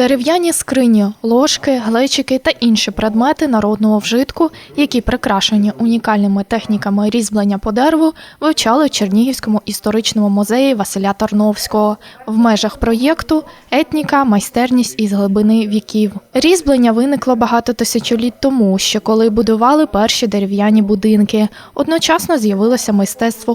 Дерев'яні скрині, ложки, глечики та інші предмети народного вжитку, які прикрашені унікальними техніками різьблення по дереву, вивчали в Чернігівському історичному музеї Василя Тарновського в межах проєкту Етніка, майстерність із глибини віків. Різьблення виникло багато тисячоліть тому, ще коли будували перші дерев'яні будинки. Одночасно з'явилося мистецтво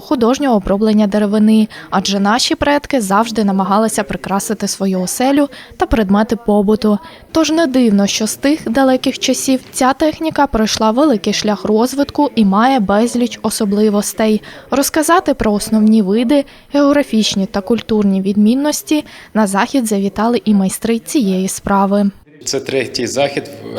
художнього оброблення деревини, адже наші предки завжди намагалися прикрасити свою оселю та предмети побуту. Тож не дивно, що з тих далеких часів ця техніка пройшла великий шлях розвитку і має безліч особливостей. Розказати про основні види, географічні та культурні відмінності на захід завітали і майстри цієї справи. Це третій захід в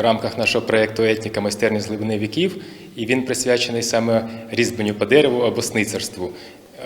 рамках нашого проєкту Етніка майстерні з глибини віків, і він присвячений саме різьбленню по дереву або сницарству.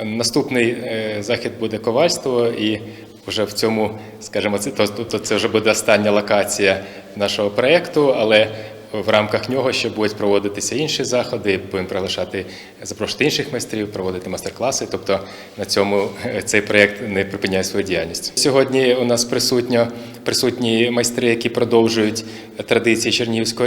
Наступний е, захід буде ковальство, і вже в цьому, скажімо, це то, то це вже буде остання локація нашого проєкту, але в рамках нього ще будуть проводитися інші заходи. Будемо приглашати, запрошувати інших майстрів, проводити майстер-класи. Тобто на цьому е, цей проєкт не припиняє свою діяльність. Сьогодні у нас присутньо присутні майстри, які продовжують традиції чернігівського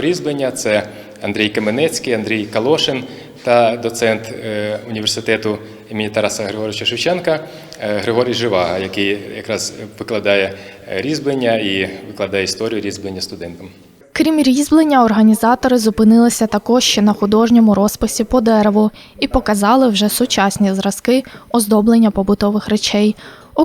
різьблення. Це Андрій Каменецький, Андрій Калошин та доцент е, університету імені Тараса Григоровича Шевченка е, Григорій Живага, який якраз викладає е, різьблення і викладає історію різьблення студентам. Крім різьблення, організатори зупинилися також ще на художньому розписі по дереву і показали вже сучасні зразки оздоблення побутових речей. У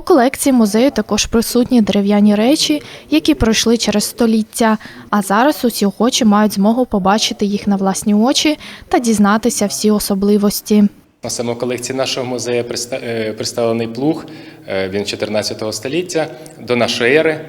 колекції музею також присутні дерев'яні речі, які пройшли через століття. А зараз усі охочі мають змогу побачити їх на власні очі та дізнатися всі особливості. На саме колекції нашого музею е, представлений плуг. Е, Він 14 століття до нашої ери.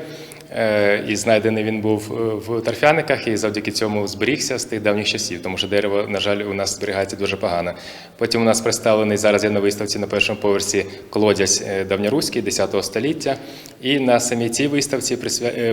Е, І знайдений він був в торфяниках, і завдяки цьому зберігся з тих давніх часів, тому що дерево, на жаль, у нас зберігається дуже погано. Потім у нас представлений зараз є на виставці на першому поверсі колодязь давньоруський 10 століття. І на самій цій виставці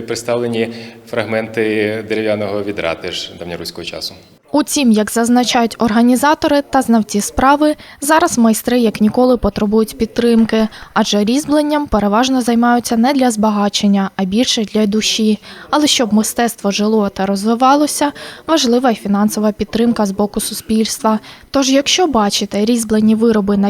представлені фрагменти дерев'яного відра теж давньоруського часу. Утім, як зазначають організатори та знавці справи, зараз майстри як ніколи потребують підтримки, адже різьбленням переважно займаються не для збагачення, а більше для душі. Але щоб мистецтво жило та розвивалося, важлива й фінансова підтримка з боку суспільства. Тож, якщо бачите різьблені вироби на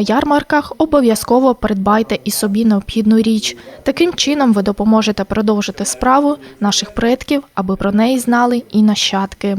ярмарках, обов'язково придбайте і собі необхідну річ. Таким чином ви допоможете продовжити справу наших предків, аби про неї знали і нащадки.